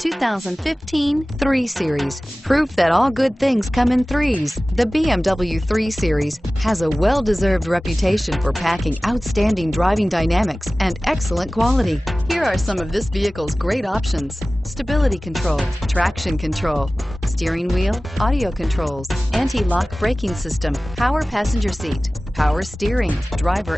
2015 3 Series. Proof that all good things come in threes. The BMW 3 Series has a well-deserved reputation for packing outstanding driving dynamics and excellent quality. Here are some of this vehicle's great options. Stability control, traction control, steering wheel, audio controls, anti-lock braking system, power passenger seat, power steering, driver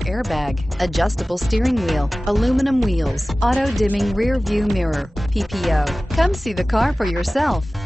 airbag, adjustable steering wheel, aluminum wheels, auto dimming rear view mirror, PPO. Come see the car for yourself.